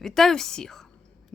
Вітаю всіх!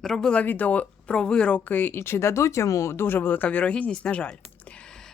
Робила відео про вироки і чи дадуть йому дуже велика вірогідність, на жаль.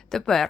Тепер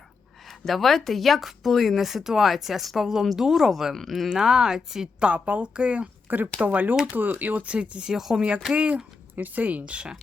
давайте як вплине ситуація з Павлом Дуровим на ці тапалки, криптовалюту і оці ці хом'яки і все інше.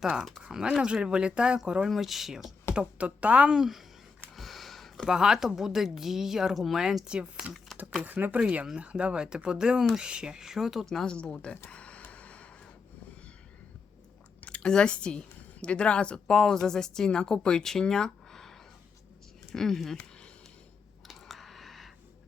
Так, у мене вже вилітає король мечів. Тобто там багато буде дій, аргументів таких неприємних. Давайте подивимося ще, що тут у нас буде. Застій. Відразу пауза, застій, накопичення. Угу.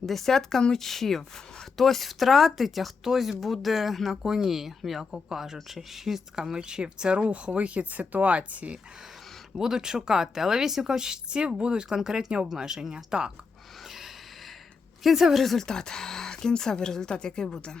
Десятка мечів. Хтось втратить, а хтось буде на коні, м'яко кажучи. Шістка мечів. Це рух, вихід з ситуації. Будуть шукати. Але вісімка мечів будуть конкретні обмеження. Так. Кінцевий результат. Кінцевий результат, який буде?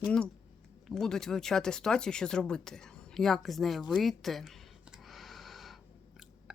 Ну, будуть вивчати ситуацію, що зробити. Як з неї вийти.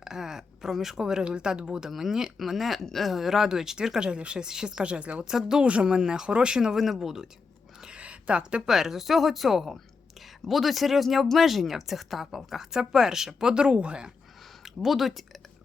Е, проміжковий результат буде. Мені, мене е, радує четвірка жезлів, шістка жезлів. Це дуже мене. Хороші новини будуть. Так, тепер з усього цього будуть серйозні обмеження в цих тапалках. Це перше. По-друге, будуть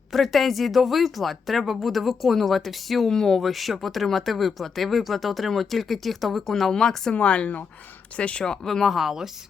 претензії до виплат. Треба буде виконувати всі умови, щоб отримати виплати. І виплати отримують тільки ті, хто виконав максимально все, що вимагалось.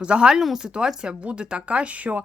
В загальному ситуація буде така, що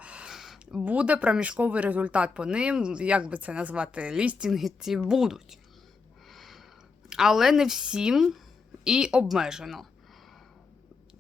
буде проміжковий результат по ним, як би це назвати, лістінги ці будуть. Але не всім і обмежено.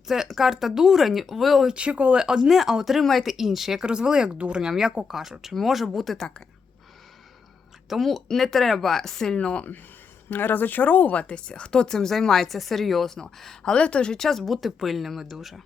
Це карта дурень, ви очікували одне, а отримаєте інше. Як розвели як дурня, м'яко кажучи, може бути таке. Тому не треба сильно розочаровуватися, хто цим займається серйозно, але в той же час бути пильними дуже.